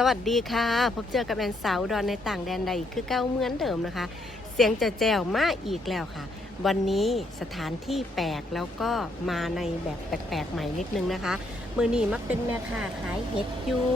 สวัสดีค่ะ พบเจอกับแอนสาวดอนในต่างแดนใดคือเก้าเหมือนเดิมนะคะ เสียงจะแจวมาอีกแล้วค่ะ วันนี้สถานที่แปลกแล้วก็มาในแบบแปลกๆใหม่นิดนึงนะคะมือนี้มักเป็นแม่ค้าขายเห็ดอยู่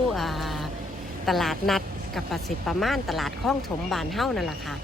ตลาดนัดกับประสิประมาณตลาดคลองถมบานเฮ้านั่นแหละค่ะ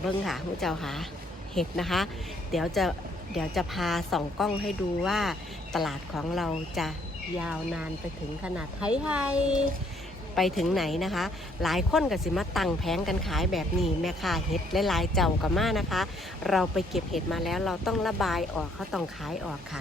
เบิ้งค่ะผู้เจ้าค่ะเห็ดนะคะ เดี๋ยวจะเดี๋ยวจะพาส่องกล้องให้ดูว่าตลาดของเราจะยาวนานไปถึงขนาดไทยไทย ไปถึงไหนนะคะ หลายคนก็สิมาตั้งแผงกันขายแบบนี้แม่ค้าเห็ดหลายๆเจ้ากับมานะคะ เราไปเก็บเห็ดมาแล้วเราต้องระบายออกเขาต้องขายออกค่ะ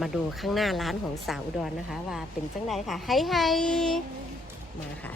มาดูข้างหน้าร้านของสาวอุดรนะคะ ว่าเป็นจังไดค่ะไฮไฮมาค่ะ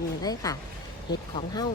นี่เลยค่ะ เห็ดของเฮ้า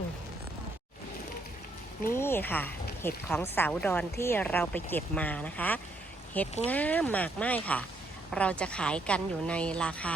นี่ค่ะ เห็ดของสาวอุดรที่เราไปเก็บมานะคะ เห็ดงามมากไม้ค่ะ เราจะขายกันอยู่ในราคา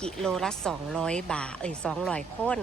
กิโลละ 200 บาท เอ้ย200ค้น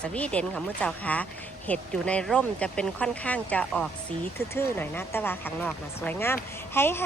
สวีเดนค่ะมื่อเจ้าคะเห็ดอยู่ในร่มจะเป็นค่อนข้างจะออกสีทื่อๆหน่อยนะ แต่ว่าข้างนอกนะสวยงามไฮไฮ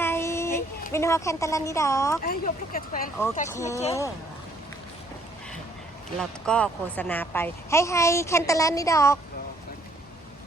วินฮอแคนตาลันนี่ดอก Nej, jag har plockat själv. โอ Tack เค så mycket. แล้วก็โฆษณาไปไฮไฮแคนตาลันนี่ดอก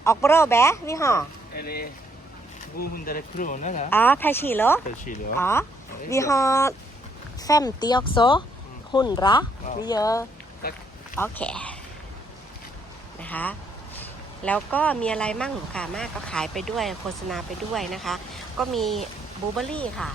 ออกโปรแบะวิหอ Eller 200 kronor här อ๋อพาชิโล per kilo. อ๋อ Vi har 50 också. 100. Vi gör Tack. โอเคนะคะ แล้วก็มีอะไรมั่งหนูค่ะมากก็ขายไปด้วยโฆษณาไปด้วยนะคะ ก็มีบลูเบอร์รี่ค่ะ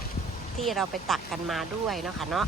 ที่เราไปตักกันมาด้วยเนาะค่ะเนาะ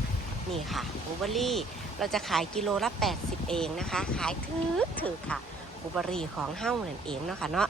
นี่ค่ะบลูเบอร์รี่เราจะขายกิโลละ 80 เองนะคะ ขายถือถือค่ะบลูเบอร์รี่ของเฮ้านั่นเองเนาะค่ะเนาะ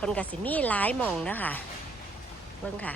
คนกับสิมีหลายหมองนะคะเบิ่งค่ะ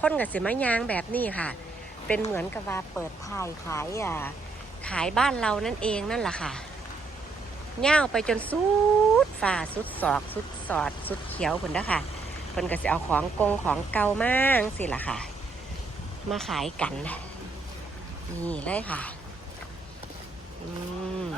คนกับสิมะยางแบบนี้ค่ะ เป็นเหมือนกับว่าเปิดทายขายอ่าขายบ้านเรานั่นเองนั่นแหละค่ะเง่าวไปจนสุดฝ่าสุดศอกสุดสอดสุดเขียวผุนนะค่ะเพิ่นก็สิเอาของกงของเก่ามากสิล่ะค่ะ มาขายกัน นี่เลยค่ะ อืม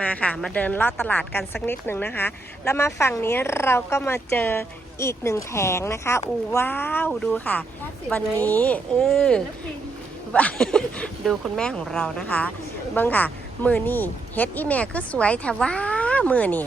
มาค่ะ มาเดินลอดตลาดกันสักนิดหนึ่งนะคะ แล้วมาฝั่งนี้เราก็มาเจอ อีกหนึ่งแผงนะคะ อูว้าวดูค่ะ วันนี้เออดูคุณแม่ของเรานะคะเบิ้งค่ะ มือนี่เฮ็ดอีแม่คือสวยแต่ว่ามือนี่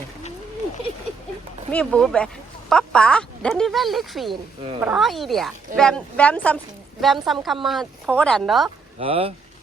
มีบูแบบป๊าป๊าเดนนี่แวนเล็กฟีนเออบรออีเดียแวมแวมซัมแวมซัมคำมาโพดันเนาะ Ja.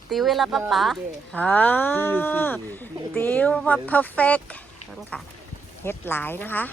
ติวเวลาป๊าป๊าฮ่าติวว่า perfect นั่นค่ะเฮ็ดหลายนะคะ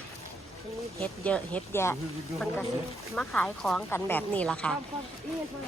เฮ็ดเยอะเฮ็ดแยะมันก็สิมาขายของกันแบบนี้ล่ะค่ะ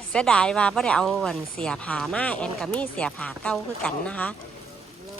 เสียดายว่าบ่ได้เอาวันเสียผ้ามาแอนก็มีเสียผ้าเก่าคือกันนะคะ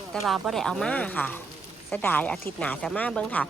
แต่ว่าบ่ได้เอามาค่ะเสียดายอาทิตย์หน้าจะมาเบิ่งค่ะ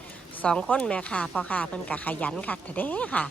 สองคนแม่ค่ะพ่อค่ะเพิ่นก็ขยันคักแท้เด้ค่ะ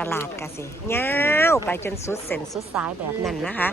ตลาดก็สิยาวไปจนสุดเส้นสุดสายแบบนั้นนะคะ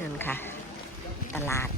นั่นค่ะ ตลาด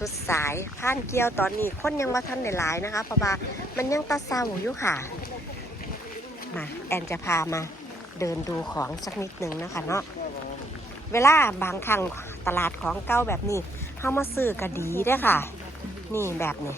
สุดสายผ่านเกี่ยวตอนนี้คนยังมาทันได้หลายนะคะเพราะว่ามันยังตาเศร้าอยู่ค่ะมาแอนจะพามาเดินดูของสักนิดหนึ่งนะคะเนาะเวลาบางครั้งตลาดของเก่าแบบนี้เข้ามาซื้อก็ดีด้ค่ะ นี่แบบนี้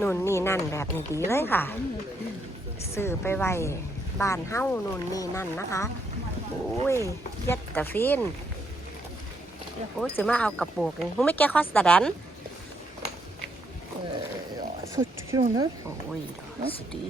นู่นนี่นั่นแบบนี้ดีเลยค่ะซื้อไปไว้บ้านเฮ้านู่นนี่นั่นนะคะอุ้ยเย็ดแต่ฟินโอ้ยสิมาเอากระปุกนี่มึงไม่แก้คอสตาดัน 40 kronor. โอ้ยสุดดี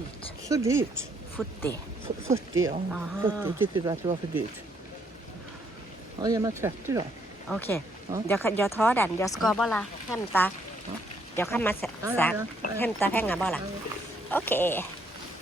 Så dyrt. ฟุตเต F- 40 ja. Aha. 40 tyckte du att det var för dyrt. Ja, ge mig 30 då. โอเคอ๋อเดี๋ยวเดี๋ยวท้อดันเดี๋ยวสกอร์บอละแฮมตาเดี๋ยวข้ามาสเอาสักเอาเอาแฮมตาแพงอะบอละโอเค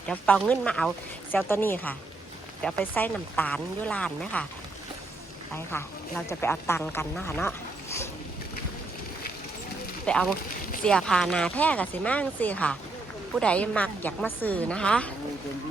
เดี๋ยวเปาเงินมาเอาเซลตัวนี้ค่ะ เดี๋ยวไปใส่น้ำตาลอยุลานไหมค่ะ ไปค่ะ เราจะไปเอาตังค์กันเนาะคะเนาะ ไปเอา เสียพาหนาแท้กับสิมั่งสิค่ะ ผู้ใดมักอยากมาซื้อนะคะ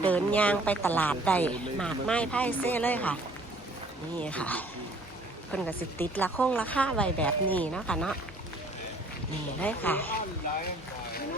เดินยางไปตลาดได้หมากไม้ไพ่เซ่เลยค่ะ นี่ค่ะเพิ่นก็สิติดละคงราคาไว้แบบนี้เนาะค่ะเนาะนี่เลยค่ะ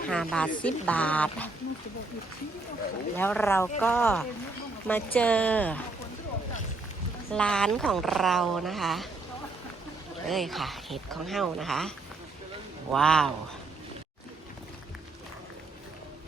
ห้าบาทสิบบาท แล้วเราก็มาเจอ ร้านของเรานะคะเอ้ยค่ะ เห็ดของเฮานะคะ ว้าว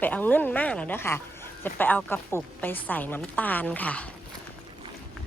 ไปเอาเงินมากแล้วเด้อค่ะ จะไปเอากระปุกไปใส่น้ำตาลค่ะ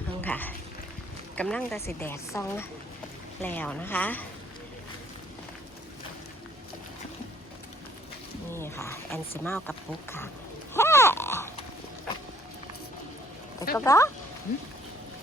นั่นค่ะกำลังจะสิแดดซองแล้วนะคะ นี่ค่ะ แอนซิมากับปุ๊กค่ะแฮ่เดี๋ยวก็รอ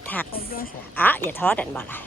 ถักอะอย่าท้อเด็ดบอกละ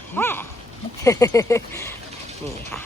นี่ค่ะ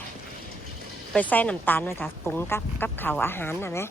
ไปใส่น้ำตาลไว้ค่ะปรุงกับกับเขาวอาหารนะแม่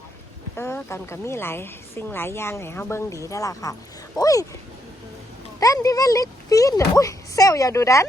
เออกันก็มีหลายสิ่งหลายอย่างให้เฮาเบิ่งดีได้อล่ะค่ะอุ้ยดันดิเวลลิกฟีนอุ้ยเซลอย่าดูดัน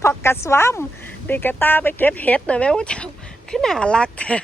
พอกระสวมดีกระตาไปเก็บเห็ดหน่อยแม่ว่าเจ้าขึ้นน่ารักแท้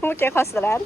มูเจคอสแลน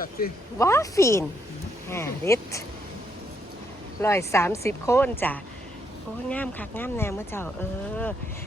130. ว้าฟีนห้าลิตรร้อยสามสิบโคนจ้ะ โอ้งามคักงามแนวเมื่อเจ้าเออ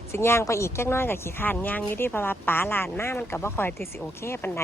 สิย่างไปอีกจักน้อยกับขี้ขานย่างอยู่ดิเพราะว่าป๋าหลานมามันกับบ่คอยที่สิโอเคปันไหน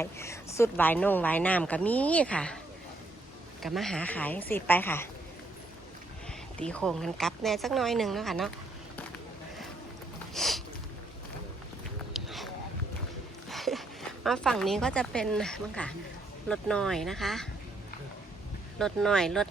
สุดหวายนงหวายน้ำก็มีค่ะก็มาหาขายสิไปค่ะ ตีโค้งกันกลับแน่สักน้อยหนึ่งเนาะค่ะเนาะมาฝั่งนี้ก็จะเป็นมั้งค่ะรถหน่อยนะคะรถหน่อยรถ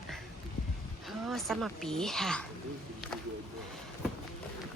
โอ้สมปีค่ะ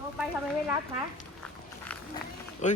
เขาไปทำไมไม่รับคะ Oi.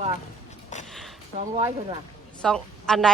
ว่าสองร้อยคนว่ะสองอันไหน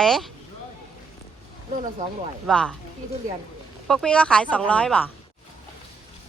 โลละสองร้อยบ่าพี่ทุเรียน พวกพี่ก็ขายสองร้อยบ่า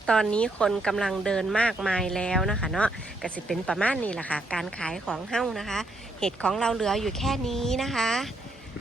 ตอนนี้คนกำลังเดินมากมายแล้วนะคะเนาะก็สิเป็นประมาณนี้แหละค่ะ การขายของเฮ้านะคะ เห็ดของเราเหลืออยู่แค่นี้นะคะ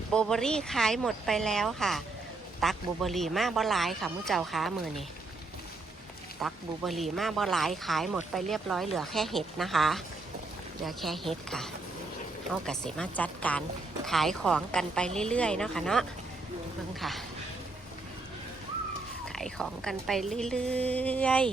โบเบอรี่ขายหมดไปแล้วค่ะ ตักบูเบอรี่มาบ่หลายค่ะมุ้เจ้าค้ามือนี่ ตักบูเบอรี่มาบ่หลายขายหมดไปเรียบร้อยเหลือแค่เห็ดนะคะ เหลือแค่เห็ดค่ะเอากระสิมาจัดการขายของกันไปเรื่อยๆเนาะค่ะเนาะเบิ่งค่ะ ขายของกันไปเรื่อย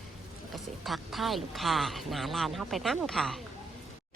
ๆกระสิทักท่ายลูกค้าหนาลานเข้าไปนั่งค่ะ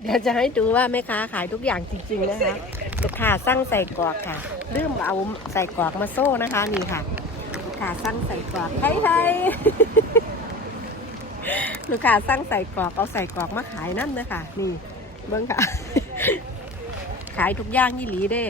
เดี๋ยวจะให้ดูว่าแม่ค้าขายทุกอย่างจริงๆนะคะลูกค้าสั่งใส่กรอกค่ะลืมเอาใส่กรอกมาโซ่นะคะนี่ค่ะ ค้าสั่งใส่กรอกไทยไทยลูกค้าสั่งใส่กรอกเอาใส่กรอกมาขายนั่นเลยค่ะ นี่ เบิ้งค่ะ ขายทุกอย่างยี่หลีเด้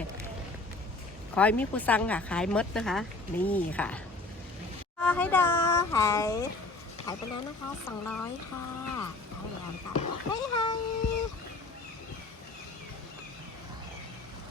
คอยมีผู้สั่งค่ะ ขายมดนะคะ นี่ค่ะให้ดาขายขายไปแล้วนะคะสองร้อยค่ะให้แล้วค่ะให้ให้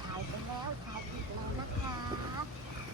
ขายไปแล้วขายอีกแล้วนะคะ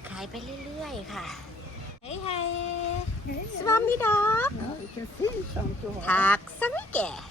ขายไปเรื่อยๆค่ะ เฮ้ยเฮ้ยสวัสดีดอก Ja, vilken fin sånt du har. Tack så mycket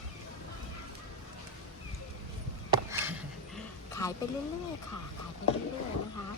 ขายไปเรื่อยๆค่ะ ขายไปเรื่อยๆนะคะ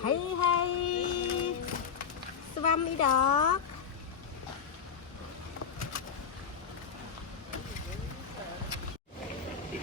เฮ้ยเฮ้ยสวัสดีดอก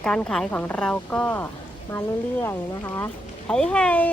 การขายของเราก็มาเรื่อยๆนะคะเฮ้ยเฮ้ย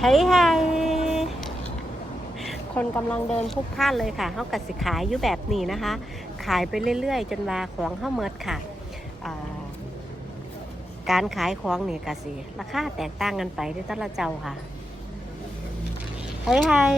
เฮ้ยเฮ้ยคนกำลังเดินพุกพล่านเลยค่ะเขากัดสิขายอยู่แบบนี้นะคะ ขายไปเรื่อยๆ จนว่าของเข้าเมิดค่ะการขายของนี่กสิราคาแตกต่างกันไปที่แต่ละเจ้าค่ะเฮ้ยเฮ้ย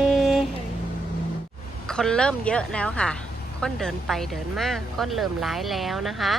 คนเริ่มเยอะแล้วค่ะ คนเดินไปเดินมากคนเริ่มร้ายแล้วนะคะ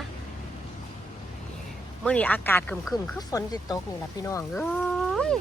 เมื่อนี้อากาศครึมคือฝนสิตกนี่แหละพี่น้องเอ้ย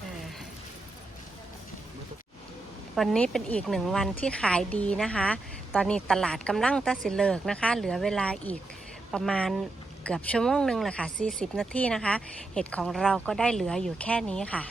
เอวันนี้เป็นอีกหนึ่งวันที่ขายดีนะคะ ตอนนี้ตลาดกำลังตัดสิเลิกนะคะ เหลือเวลาอีกประมาณเกือบชั่วโมงหนึ่งแหละค่ะ 40 นาทีนะคะ เห็ดของเราก็ได้เหลืออยู่แค่นี้ค่ะ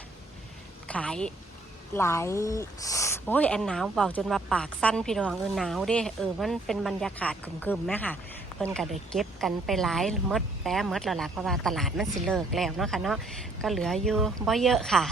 ขายหลาย โอ้ยแอนหนาวเบาจนมาปากสั้นพี่น้องเออหนาวด้เออมันเป็นบรรยากาศครึมๆไหมค่ะ พิ่นก็เลยเก็บกันไปหลายมดแปะหมดแล้วล่ะเพราะว่าตลาดมันสิเลิกแล้วเนาะค่ะเนาะก็เหลืออยู่บ่เยอะค่ะ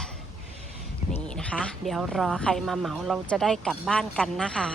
นี่นะคะ เดี๋ยวรอใครมาเหมาเราจะได้กลับบ้านกันนะคะ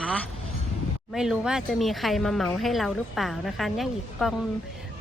ไม่รู้ว่าจะมีใครมาเหมาให้เราหรือเปล่านะคะยังอีกกอง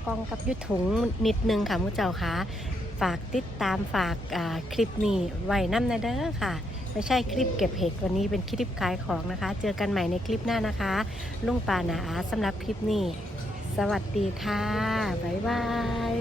กองกับยุถุงนิดนึงค่ะมุเจ้าค่ะฝากติดตามฝากคลิปนี้ไว้น้ำนะเด้อค่ะ ไม่ใช่คลิปเก็บเห็ดวันนี้เป็นคลิปขายของนะคะ เจอกันใหม่ในคลิปหน้านะคะ ลุงปานาอาสำหรับคลิปนี้ สวัสดีค่ะ บ๊ายบาย